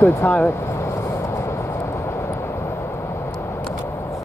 good time.